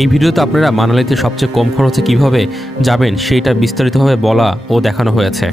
এই ভিডিওতে আপনারা মানালিতে সবচেয়ে কম খরচে কীভাবে যাবেন সেইটা বিস্তারিতভাবে বলা ও দেখানো হয়েছে।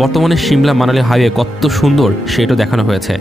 বর্তমানে সিমলা মানালি হাইওয়ে কত সুন্দর সেটাও দেখানো হয়েছে।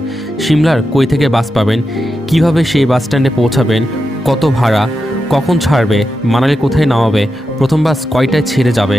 সিমলার কই থেকে বাস পাবেন, কীভাবে সেই বাস স্ট্যান্ডে পৌঁছাবেন, কত ভাড়া, কখন ছাড়বে, মানালি কোথায় নামাবে, প্রথম বাস কয়টায় ছেড়ে যাবে,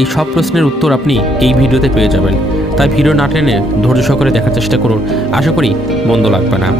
এই সব প্রশ্নের উত্তর আপনি এই ভিডিওতে পেয়ে যাবেন। তাই ভিডিও না টেনে ধৈর্য সহকারে দেখার চেষ্টা করুন। আশা করি মন্দ লাগবে না।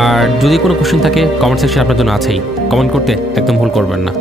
আর যদি কোনো কোশ্চেন থাকে কমেন্ট সেকশন আপনার জন্য আছেই। কমেন্ট করতে একদম ভুল করবেন না।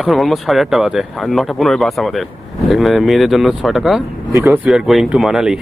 এখন অলমোস্ট সাড়ে আটটা বাজে, আর নটা পনেরো বাস আমাদের। এখানে মেয়েদের জন্য ছয় টাকা because we are going to Manali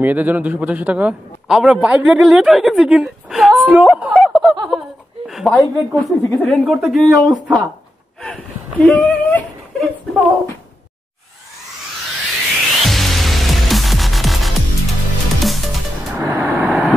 মেয়েদের জন্য দুশো পঁচাশি টাকা। আমরা বাইক রাইডে লেট হয়ে গেছি কিন্তু। বাইক রাইড করতে শিখেছি করতে এই অবস্থা? কি?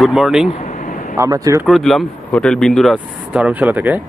গুড মর্নিং আমরা চেক আউট করে দিলাম হোটেল বিন্দুরাজ ধর্মশালা থেকে।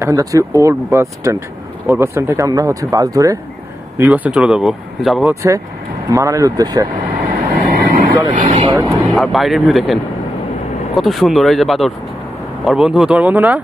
এখন যাচ্ছি old bus stand old bus stand থেকে আমরা হচ্ছে বাস ধরে নিউ বাস স্ট্যান্ড চলে যাব। যাব হচ্ছে মানালির উদ্দেশ্যে। চলেন আর- বাইরের ভিউ দেখেন। কত সুন্দর, এই যে বাদর। ওর বন্ধু, তোমার বন্ধু না?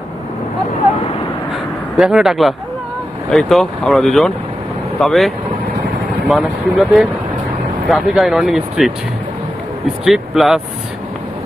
এখানে ডাকলা? এই তো, আমরা দুজন। তবে মানে সিমলাতে ট্রাফিক আইন অনেক স্ট্রিট স্ট্রিট প্লাস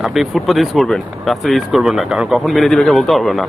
আপনি ফুটপাথ ইউজ করবেন রাস্তা ইউজ করবেন না, কারণ কখন মেনে দিবে বলতে পারবে না।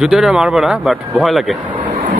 যদিও এটা মারবে না বাট ভয় লাগে।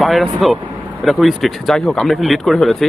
পাহাড়ের রাস্তা তো, এটা খুবই স্ট্রিক্ট যাই হোক, আমরা একটু লেট করে ফেলেছি।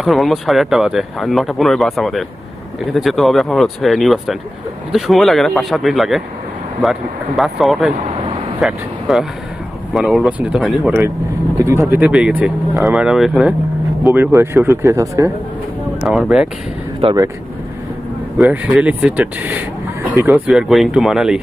এখন অলমোস্ট সাড়ে আটটা বাজে, আর নটা পনেরো বাস আমাদের। এখানে যেতে হবে এখন হচ্ছে নিউ বাস স্ট্যান্ড যদি সময় লাগে না, পাঁচ সাত মিনিট লাগে বাট এখন বাস পাওয়াটাই ফ্যাক্ট মানে ওল্ড বাস যেতে হয়নি ওটা দুই ধাপ যেতে পেয়ে গেছি। আর ম্যাডাম এখানে বমির হয়ে, সে ওষুধ খেয়েছে আজকে। আমার ব্যাগ তার bag we are really excited because we are going to Manali,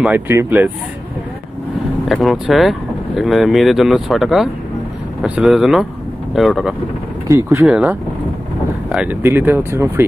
my dream place. এখন হচ্ছে এখানে মেয়েদের জন্য ছয় টাকা আর ছেলেদের জন্য এগারো টাকা। কি খুশি হয় না? আর দিল্লিতে হচ্ছে এখন ফ্রি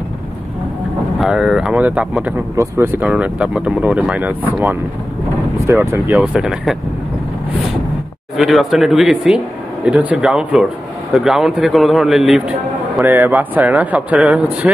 আর আমাদের তাপমাত্রা এখন ক্লোজ করেছি কারণ তাপমাত্রা মোটামুটি মাইনাস ওয়ান বুঝতে পারছেন কি অবস্থা এখানে। বাস স্ট্যান্ডে ঢুকে গেছি। এটা হচ্ছে গ্রাউন্ড ফ্লোর তো গ্রাউন্ড থেকে কোনো ধরনের লিফট মানে বাস ছাড়ে না সব ছাড়ে হচ্ছে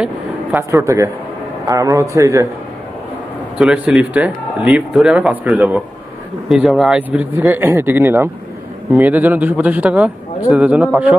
ফার্স্ট ফ্লোর থেকে। আর আমরা হচ্ছে এই যে চলে এসেছি লিফটে লিফট ধরে আমরা ফার্স্ট ফ্লোরে যাব। এই যে আমরা আইস ব্রিজ থেকে টিকিট নিলাম। মেয়েদের জন্য দুশো পঁচাশি টাকা, ছেলেদের জন্য পাঁচশো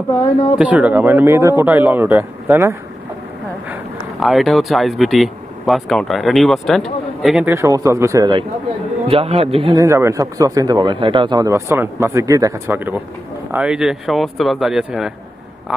তেষট্টি টাকা। মানে মেয়েদের কোটাই লং রুটে তাই না? আর এটা হচ্ছে I S B T bus counter এটা নিউ বাস স্ট্যান্ড এখান থেকে সমস্ত বাসগুলো ছেড়ে যায়। যা হ্যাঁ যেখানে যাবেন, সব কিছু বাসে নিতে পাবেন। এটা হচ্ছে আমাদের বাস চলেন বাসে গিয়ে দেখাচ্ছে বাকিটুকু। আর এই যে সমস্ত বাস দাঁড়িয়ে আছে এখানে।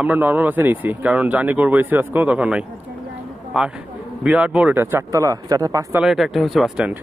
আমরা নর্মাল বাসে নিয়েছি, কারণ জার্নি করব এসি বাস কোনো দরকার নাই। আর বিরাট বড় এটা চারতলা চারটা পাঁচতলা এটা একটা হচ্ছে বাস স্ট্যান্ড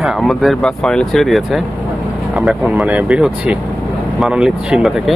হ্যাঁ আমাদের বাস ফাইনালি ছেড়ে দিয়েছে। আমরা এখন মানে বের হচ্ছি মানালি সিমলা থেকে।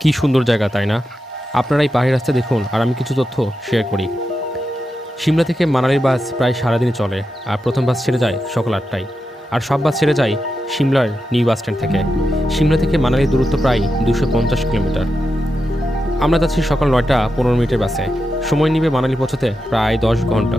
কি সুন্দর জায়গা তাই না? আপনারা এই পাহাড়ি রাস্তা দেখুন আর আমি কিছু তথ্য শেয়ার করি। সিমলা থেকে মানালির বাস প্রায় সারাদিন চলে আর প্রথম বাস ছেড়ে যায় সকাল আটটায়। আর সব বাস ছেড়ে যায় সিমলার নিউ বাস স্ট্যান্ড থেকে। সিমলা থেকে মানালির দূরত্ব প্রায় দুশো পঞ্চাশ কিলোমিটার। আমরা যাচ্ছি সকাল নয়টা পনেরো মিনিটের বাসে। সময় নিবে মানালি পৌঁছতে প্রায় দশ ঘণ্টা।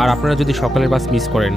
আর আপনারা যদি সকালের বাস মিস করেন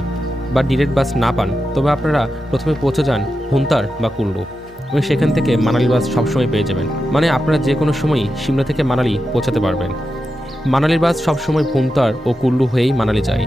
বা ডিরেক্ট বাস না পান, তবে আপনারা প্রথমে পৌঁছে যান হুন্তার বা কুল্লু। এবং সেখান থেকে মানালি বাস সবসময় পেয়ে যাবেন। মানে আপনারা যে কোনো সময়ই সিমলা থেকে মানালি পৌঁছাতে পারবেন। মানালির বাস সবসময় ভুমতার ও কুল্লু হয়েই মানালি যায়।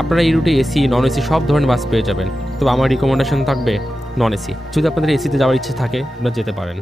আপনারা এই রুটে এসি নন এসি সব ধরনের বাস পেয়ে যাবেন। তো আমার রিকমেন্ডেশন থাকবে নন এসি যদি আপনাদের এসিতে যাওয়ার ইচ্ছে থাকে, আপনারা যেতে পারেন।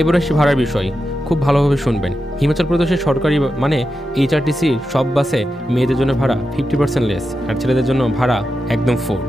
এবার আসি ভাড়ার বিষয়। খুব ভালোভাবে শুনবেন। হিমাচল প্রদেশের সরকারি মানে এইচআরটিসির সব বাসে মেয়েদের জন্য ভাড়া ফিফটি পার্সেন্ট লেস আর ছেলেদের জন্য ভাড়া একদম ফুল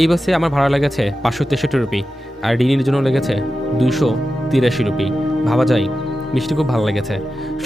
এই বাসে আমার ভাড়া লেগেছে পাঁচশো তেষট্টি রুপি, আর ডিনির জন্য লেগেছে দুইশো তিরাশি রুপি। ভাবা যায়, মিষ্টি খুব ভালো লেগেছে।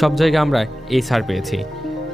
সব জায়গায় আমরা এই ছাড় পেয়েছি।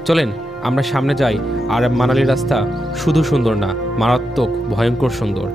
চলেন, আমরা সামনে যাই, আর মানালির রাস্তা শুধু সুন্দর না, মারাত্মক, ভয়ঙ্কর সুন্দর।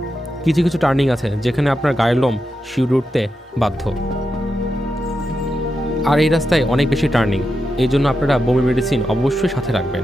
কিছু কিছু টার্নিং আছে, যেখানে আপনার গায়ের লোম শিউরে উঠতে বাধ্য। আর এই রাস্তায় অনেক বেশি টার্নিং, এই জন্য আপনারা বমি মেডিসিন অবশ্যই সাথে রাখবেন।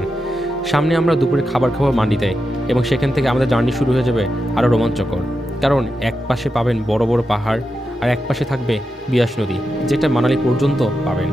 সামনে আমরা দুপুরে খাবার খাব মান্ডিতে এবং সেখান থেকে আমাদের জার্নি শুরু হয়ে যাবে আরও রোমাঞ্চকর। কারণ এক পাশে পাবেন বড় বড় পাহাড় আর এক পাশে থাকবে বিয়াস নদী, যেটা মানালি পর্যন্ত পাবেন।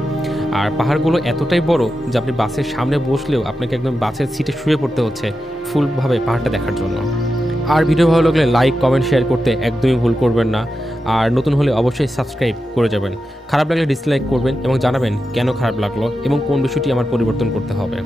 আর পাহাড়গুলো এতটাই বড় যে আপনি বাসের সামনে বসলেও আপনাকে একদম বাসের সিটে শুয়ে পড়তে হচ্ছে ফুলভাবে পাহাড়টা দেখার জন্য। আর ভিডিও ভালো লাগলে লাইক, কমেন্ট, শেয়ার করতে একদমই ভুল করবেন না। আর নতুন হলে অবশ্যই সাবস্ক্রাইব করে যাবেন। খারাপ লাগলে ডিসলাইক করবেন এবং জানাবেন কেন খারাপ লাগল এবং কোন বিষয়টি আমার পরিবর্তন করতে হবে।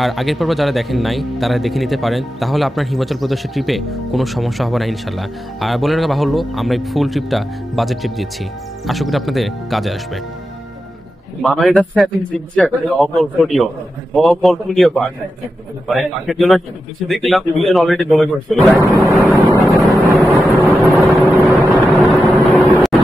আর আগের পর্ব যারা দেখেন নাই তারা দেখে নিতে পারেন। তাহলে আপনার হিমাচল প্রদেশের ট্রিপে কোনো সমস্যা হবে না ইনশাল্লাহ আর বলে রাখা বাহুল্য আমরা এই ফুল ট্রিপটা বাজেট ট্রিপ দিচ্ছি। আশা করি আপনাদের কাজে আসবে। মানালিটা সেটিং দিচ্ছে অকল্পনীয় অকল্পনীয় পার্ক মানে পার্কের জন্য কিছু দেখলাম দুজন অলরেডি জমে করছিল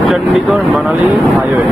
চণ্ডীগড় মানালি হাইওয়ে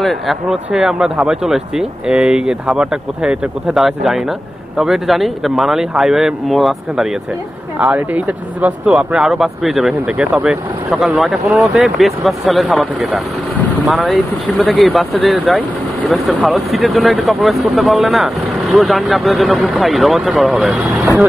চলেন এখন হচ্ছে আমরা ধাবায় চলে এসেছি। এই ধাবাটা কোথায় এটা কোথায় দাঁড়াইছে জানি না। তবে এটা জানি এটা মানালি হাইওয়ে মাঝখানে দাঁড়িয়েছে। আর এটা এই চারটি বাস তো আপনি আরও বাস পেয়ে যাবেন এখান থেকে। তবে সকাল নয়টা পনেরোতে বেস্ট বাস চলে ধাবা থেকে এটা। মানালি সিমলা থেকে এই বাসটা যে যায় এই বাসটা ভালো। সিটের জন্য একটু কম্প্রোমাইজ করতে পারলে না পুরো জার্নি আপনাদের জন্য খুব ভাই রোমাঞ্চকর হবে।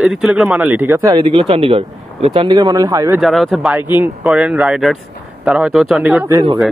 এদিক চলে গেলো মানালি ঠিক আছে? আর এদিক গেলো চণ্ডীগড় এটা চণ্ডীগড় মানালি হাইওয়ে যারা হচ্ছে বাইকিং করেন রাইডার্স তারা হয়তো চণ্ডীগড় থেকে ঢোকে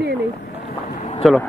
চলো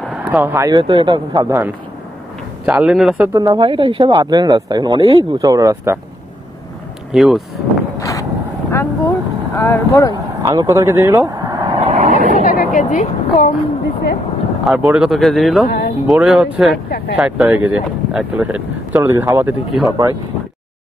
হাইওয়ে তো এটা খুব সাবধান। চার লেনের রাস্তা তো না ভাই এটা হিসাবে আট লেনের রাস্তা এখন অনেক চওড়া রাস্তা। হিউজ আঙ্গুর আর বড়ই আঙুর কত কেজি নিল? টাকা কেজি কম দিছে। আর বড়ে কত কেজি নিল? বড়ে হচ্ছে 60 টাকা। ষাট টাকা কেজি এক কিলো ষাট। চলো দেখি হাওয়াতে ঠিক কি হয় প্রায়।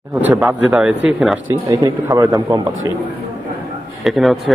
হচ্ছে বাস যে দাঁড়িয়েছি এখানে আসছি। এখানে একটু খাবারের দাম কম পাচ্ছি। এখানে হচ্ছে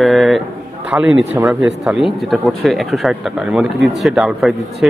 থালি নিচ্ছে আমরা, ভেজ থালি, যেটা করছে একশো ষাট টাকা। এর মধ্যে কি দিচ্ছে? ডাল ফ্রাই দিচ্ছে,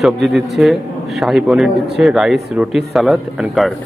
সবজি দিচ্ছে, শাহি পনির দিচ্ছে, রাইস, রুটি, সালাদ অ্যান্ড কার্ড।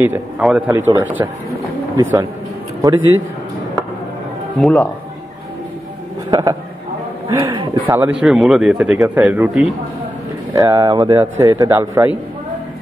এই যে আমাদের থালি চলে আসছে। This one what is it মূলা। সালাদ হিসেবে মূলো দিয়েছে, ঠিক আছে? রুটি আমাদের আছে এটা ডাল ফ্রাই,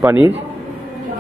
পনির,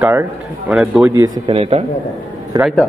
কার্ড মানে দই দিয়েছে এখানে এটা। রাইতা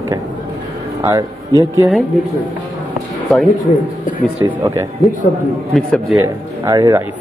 ওকে আর ইয়ে কি হ্যাঁ? Sorry mix rice okay mix সবজি আর রাইস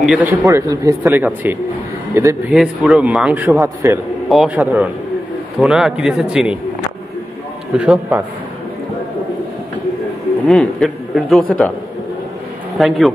ইন্ডিয়াতে এসে পরে শুধু ভেজ থালি খাচ্ছি। এদের ভেজ পুরো মাংস ভাত ফেল অসাধারণ। ধনা আর কি দিয়েছে? চিনি। দুশো পাঁচ। হুম এটা জোস এটা। থ্যাংক ইউ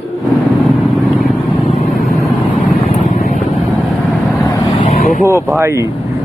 ওহো ভাই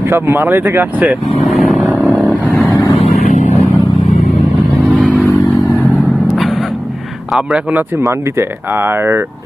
সব মানালি থেকে আসছে। আমরা এখন আছি মান্ডিতে, আর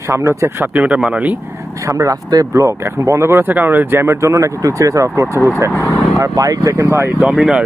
সামনে হচ্ছে এক সাত কিলোমিটার মানালি। সামনে রাস্তায় ব্লক, এখন বন্ধ করেছে কারণ জ্যামের জন্য নাকি একটু ছেড়ে অফ করছে বলছে। আর বাইক দেখেন ভাই, ডমিনার।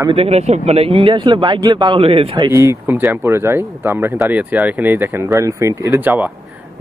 আমি দেখেন এসে মানে ইন্ডিয়া আসলে বাইক গেলে পাগল হয়ে যাই। এইরকম জ্যাম পড়ে যায়, তো আমরা এখানে দাঁড়িয়ে আছি। আর এখানে এই দেখেন রয়্যাল এনফিল্ড এটা যাওয়া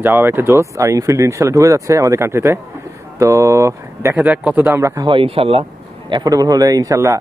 যাওয়া একটা জোস, আর ইনফিল্ড ইনশাল্লাহ ঢুকে যাচ্ছে আমাদের কান্ট্রিতে তো দেখা যাক কত দাম রাখা হয় ইনশাল্লাহ। অ্যাফোর্ডেবল হলে ইনশাল্লাহ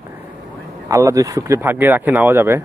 আল্লাহ যদি শুক্রিয়া ভাগ্যে রাখে, নেওয়া যাবে।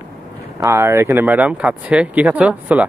আর এখানে ম্যাডাম খাচ্ছে কি খাচ্ছ সোলা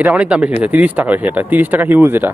এটা অনেক দাম বেশি নিচ্ছে তিরিশ টাকা বেশি এটা তিরিশ টাকা হিউজ এটা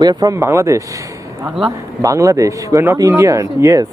উই আর फ्रॉम बांग्लादेश अगला Bangladesh we are not Indian yes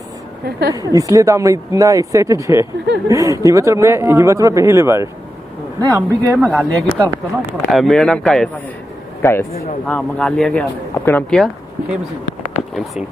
इसलिए तो हम इतना एक्साइटेड है हिमाचल में हिमाचल में पहली बार नहीं हम भी गए मेघालय की तरफ तो ना ऊपर। अ, मेरा नाम कायस कायस हाँ मेघालय गया आपका नाम क्या खेम सिंह एम सिंह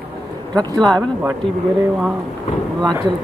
ट्रक चलाया मैंने गुवाहाटी भी गए वहाँ अरुणाचल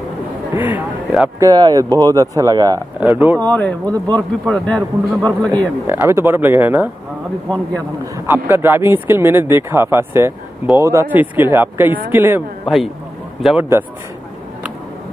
आपका बहुत अच्छा लगा रोड और है वो तो बर्फ भी पड़ नहर कुंड में बर्फ लगी है अभी अभी तो बर्फ लगे है ना हाँ, अभी फोन किया था मैंने आपका ड्राइविंग स्किल मैंने देखा फर्स्ट से बहुत अच्छा स्किल है आपका स्किल है भाई जबरदस्त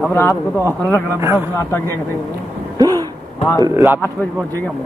अब रात को तो और रखना पड़ा नाटक क्या करेंगे हाँ रात- आठ बजे पहुंचेंगे हम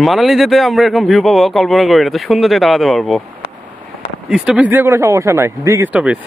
মানালি যেতে আমরা এরকম ভিউ পাবো কল্পনা করি না তো সুন্দর জায়গায় দাঁড়াতে পারবো স্টপেজ দিয়ে কোনো সমস্যা নাই দিক স্টপেজ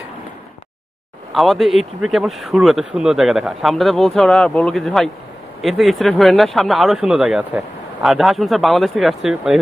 আমাদের এই ট্রিপে কেবল শুরু, এত সুন্দর জায়গা দেখা। সামনেতে বলছে ওরা, বলল কি যে, ভাই, এর থেকে এক্সিডেন্ট হয়ে না, সামনে আরও সুন্দর জায়গা আছে। আর যাহা শুনছে বাংলাদেশ থেকে আসছে মানে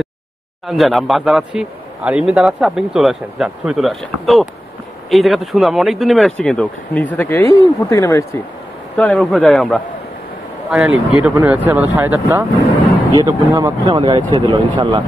যান আমি বাস দাঁড়াচ্ছি, আর এমনি দাঁড়াচ্ছে, আপনি কি চলে আসেন। যান, ছবি তুলে আসেন। তো, এই জায়গা তো সুন্দর আমি অনেক দূর নেমে এসেছি কিন্তু, নিচে থেকে এই উপর থেকে নেমে এসেছি। চলেন, এবার উপরে যাই আমরা। ফাইনালি গেট ওপেন হয়েছে, আমাদের সাড়ে চারটা। গেট ওপেন হওয়া মাত্র আমাদের গাড়ি ছেড়ে দিল ইনশাল্লাহ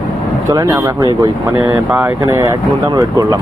চলেন, আমরা এখন এগোই। মানে বা এখানে এক ঘণ্টা আমরা ওয়েট করলাম।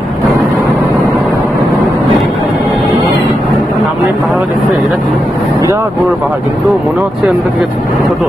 সামনে পাহাড় দেখছে এটা বিরাট বড় পাহাড়, কিন্তু মনে হচ্ছে এখান থেকে ছোট।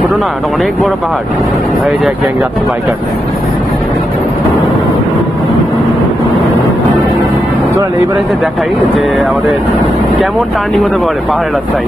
ছোট না, এটা অনেক বড় পাহাড়। এই যে গ্যাং যাচ্ছে বাইকার। এইবার এসে দেখাই যে আমাদের কেমন টার্নিং হতে পারে পাহাড়ের রাস্তায়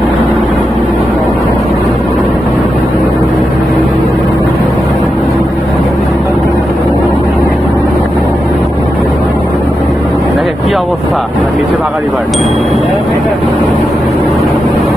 দেখেন কি অবস্থা নিচে ভাগা রিভার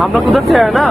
আমরা কোথার থেকে না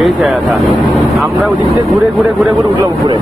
এই জায়গাটা আমরা ওদিক থেকে ঘুরে ঘুরে ঘুরে ঘুরে উঠলাম উপরে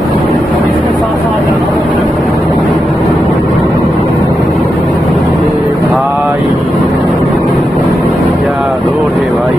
ए भाई क्या रोड है भाई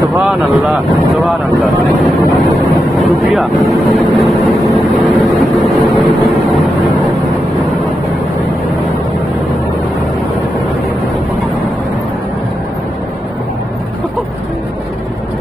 सुभान अल्लाह सुभान अल्लाह शुक्रिया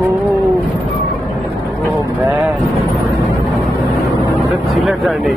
oh, oh man, the chiller journey.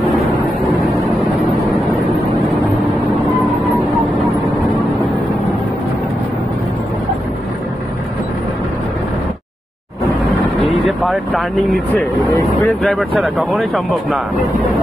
এই যে পাহাড়ের টার্নিং নিচ্ছে এক্সপিরিয়েন্স ড্রাইভার ছাড়া কখনোই সম্ভব না।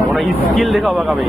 ওরা স্কিল দেখে অবাক হবে।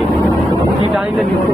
কি টার্নিংটা নিচ্ছে?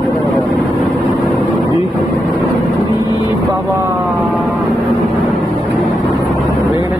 বাবা।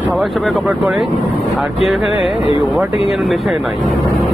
সবাই সবাই কপারেট করে। আর কেউ এখানে এই ওভারটেকিং এর নেশায় নাই।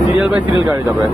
সিরিয়াল বাই সিরিয়াল গাড়ি যাবে।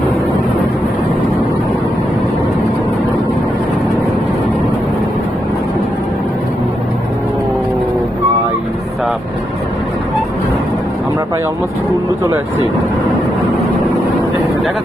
আমরা প্রায় অলমোস্ট কুল্লু চলে আসছি।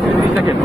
জিনিস দেখেন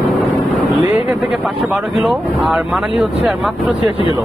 লেহ থেকে পাঁচশো বারো কিলো, আর মানালি হচ্ছে আর মাত্র ছিয়াশি কিলো।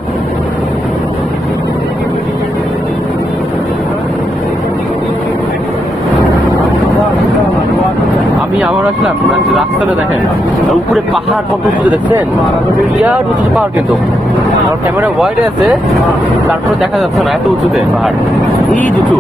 আমি আবার আসলাম রাস্তাটা দেখেন। উপরে পাহাড় কত উঁচু দেখছেন? বিরাট উঁচু পাহাড় কিন্তু। আমার ক্যামেরা ওয়াইড আছে, তারপরে দেখা যাচ্ছে না, এত উঁচুতে পাহাড়। এই উঁচু।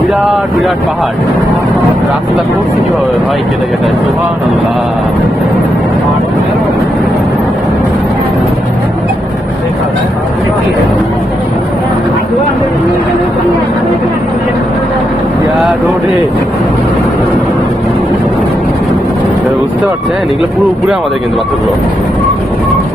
বিরাট বিরাট পাহাড়। রাস্তা করছে কীভাবে ভাই, কেটে কেটে সুহান রোডে। বুঝতে পারছেন? এগুলো পুরো উপরে আমাদের কিন্তু বাচ্চাগুলো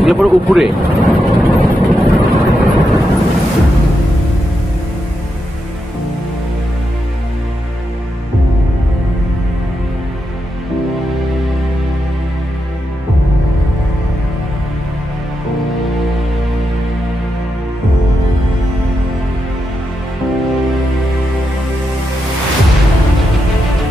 এগুলো পুরো উপরে।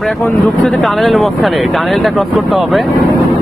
আমরা এখন ঢুকছি যে টানেলের মাঝখানে। টানেলটা ক্রস করতে হবে।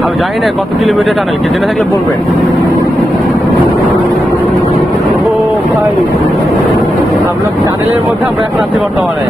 আমি জানি না কত কিলোমিটার টানেল কে জেনে থাকলে বলবেন? ভাই। আমরা টানেলের মধ্যে আমরা এখন বর্তমানে।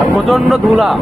আর প্রচণ্ড ধুলা।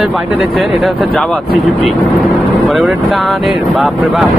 আমার সামনে বাইকটা দেখছেন, এটা হচ্ছে জাভা থ্রি ফিফটি মানে ওটা টানের বাপরে বাপ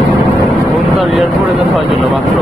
সুন্দর এয়ারপোর্টে তো ছয় কিলো মাত্র।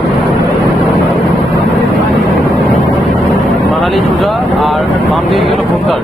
মানালি সুজা আর বাম দিকে গেল ফুন্তার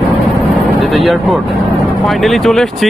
যেটা এয়ারপোর্ট ফাইনালি চলে এসেছি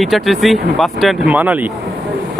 এইচআরটিসি বাস স্ট্যান্ড মানালি,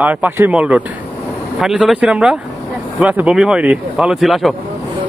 আর পাশেই মল রোড ফাইনালি চলে এসেছি আমরা। তোমার আছে বমি হয়নি, ভালো ছিল, আসো।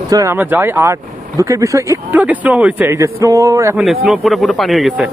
চলেন, আমরা যাই, আর দুঃখের বিষয়, একটু আগে স্নো হয়েছে, এই যে স্নো এখন স্নো পুরো পুরো পানি হয়ে গেছে।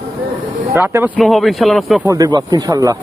রাতে আবার স্নো হবে, ইনশাল্লাহ স্নোফল দেখব ইনশাল্লাহ।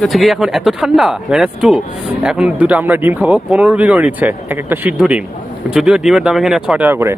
হচ্ছে কি এখন এত ঠান্ডা মাইনাস টু এখন দুটো আমরা ডিম খাব, পনেরো রুপি করে নিচ্ছে, এক একটা সিদ্ধ ডিম। যদিও ডিমের দাম এখানে ছয় টাকা করে,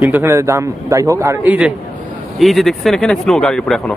কিন্তু এখানে দাম যাই হোক, আর এই যে এই যে দেখছেন এখানে স্নো গাড়ির উপরে এখনও।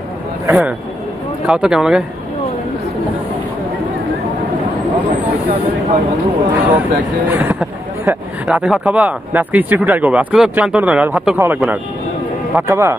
খাও তো, কেমন লাগে? রাতে ভাত খাবা? না, আজকে স্ট্রিট ফুড ট্রাই করবে। আজকে তো ক্লান্ত না, ভাত তো খাওয়া লাগবে না। ভাত খাবা?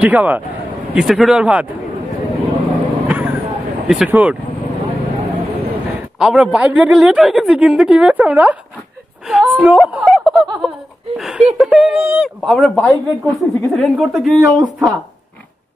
কি খাবা? স্ট্রিট ফুড আর ভাত? স্ট্রিট ফুড আমরা বাইক রেখে লেট হয়ে গেছি কিন্তু কি পেয়েছি আমরা? স্নো আমরা বাইক রেড করতে শিখেছি রেন করতে কি অবস্থা?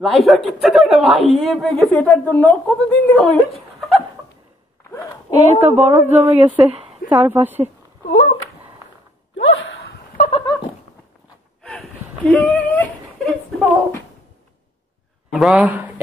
লাইফ আর কিচ্ছু চাই না ভাই ইয়ে পেয়ে গেছি এটার জন্য। কতদিন দিন হয়ে গেছে? এই তো বরফ জমে গেছে চারপাশে। আমরা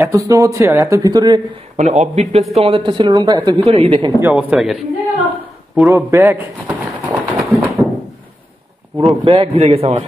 এত স্নো হচ্ছে আর এত ভিতরে মানে অফবিট প্লেস তো আমাদেরটা ছিল রুমটা এত ভিতরে এই দেখেন কি অবস্থা ব্যাগের পুরো ব্যাগ পুরো ব্যাগ ভিজে গেছে আমার।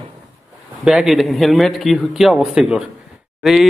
ব্যাগ এই দেখেন হেলমেট কি কি অবস্থা এগুলোর। এই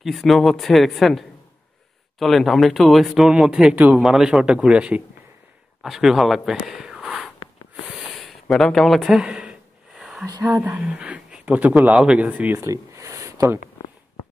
কি স্নো হচ্ছে দেখছেন? চলেন আমরা একটু ওই স্নোর মধ্যে একটু মানালি শহরটা ঘুরে আসি। আশা করি ভালো লাগবে। ম্যাডাম কেমন লাগছে? অসাধারণ। তোর চোখগুলো লাল হয়ে গেছে সিরিয়াসলি চলেন।